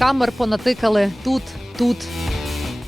камер понатикали тут, тут.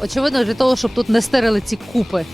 Очевидно, для того, щоб тут не стирили ці купи.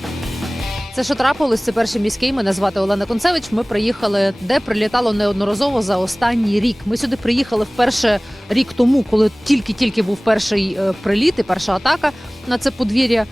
Це що трапилось, це перший міський. Мене звати Олена Концевич. Ми приїхали, де прилітало неодноразово за останній рік. Ми сюди приїхали вперше рік тому, коли тільки-тільки був перший е, приліт і перша атака на це подвір'я.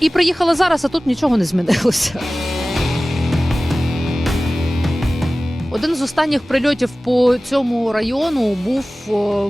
І приїхали зараз, а тут нічого не змінилося. Один з останніх прильотів по цьому району був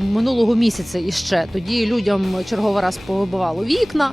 минулого місяця іще. Тоді людям черговий раз повибивало вікна.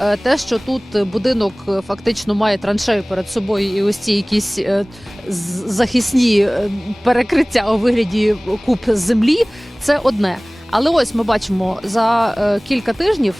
Е, Те, що тут будинок е, фактично має траншею перед собою, і ось ці якісь е, захисні е, перекриття у вигляді куб землі, це одне. Але ось ми бачимо за е, кілька тижнів,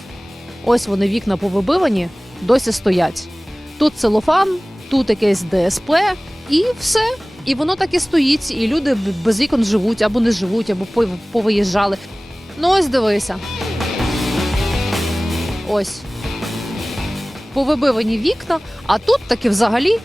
ось вони вікна повибивані, досі стоять. Тут целофан, тут якесь ДСП, і все. І воно так і стоїть, і люди без вікон живуть або не живуть, або пов- повиїжджали. Ну ось дивися. Ось. Повибивані вікна, а тут таки взагалі.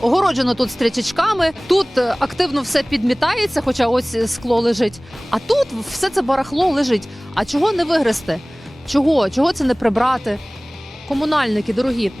Огороджено тут стрічечками, тут е, активно все підмітається, хоча ось скло лежить. А тут все це барахло лежить. А чого не вигрести? Чого? Чого це не прибрати? Комунальники дорогі.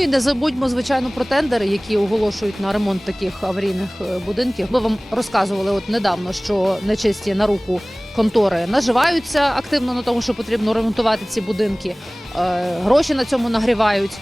І не забудьмо, звичайно, про тендери, які оголошують на ремонт таких аварійних е, будинків. Ми вам розказували от недавно, що нечисті на руку контори наживаються активно на тому, що потрібно ремонтувати ці будинки. Е, гроші на цьому нагрівають.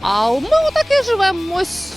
А ми отак і живемо. Ось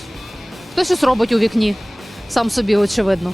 хтось щось робить у вікні, сам собі очевидно.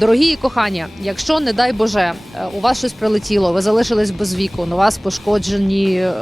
Дорогі і кохання, якщо не дай Боже, е, у вас щось прилетіло, ви залишились без вікон, у вас пошкоджені е,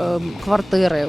квартири,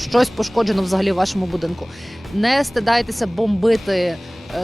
щось пошкоджено взагалі в вашому будинку. Не стидайтеся бомбити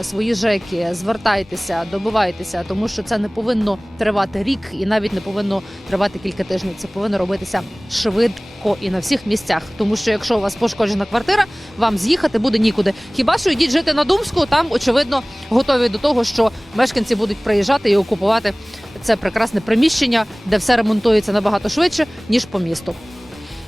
свої жеки, звертайтеся, добивайтеся, тому що це не повинно тривати рік і навіть не повинно тривати кілька тижнів. Це повинно робитися швидко і на всіх місцях. Тому що якщо у вас пошкоджена квартира, вам з'їхати буде нікуди. Хіба що йдіть жити на Думську? Там очевидно готові до того, що мешканці будуть приїжджати і окупувати це прекрасне приміщення, де все ремонтується набагато швидше ніж по місту.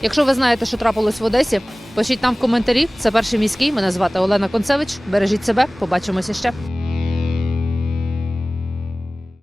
Якщо ви знаєте, що трапилось в Одесі, пишіть нам в коментарі. Це перший міський. Мене звати Олена Концевич. Бережіть себе. Побачимося ще.